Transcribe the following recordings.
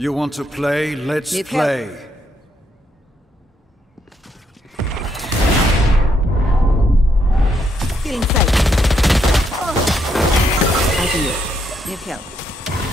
You want to play? Let's Need help. play. Feeling safe. I do it. Need help.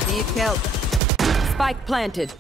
Need help. Spike planted.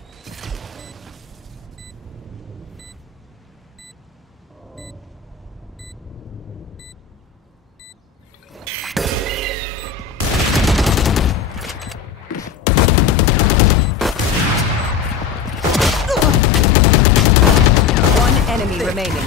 Remaining.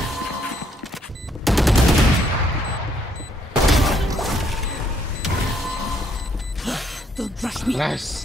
Don't rush me. Nice.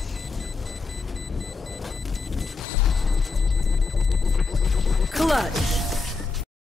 Clutch.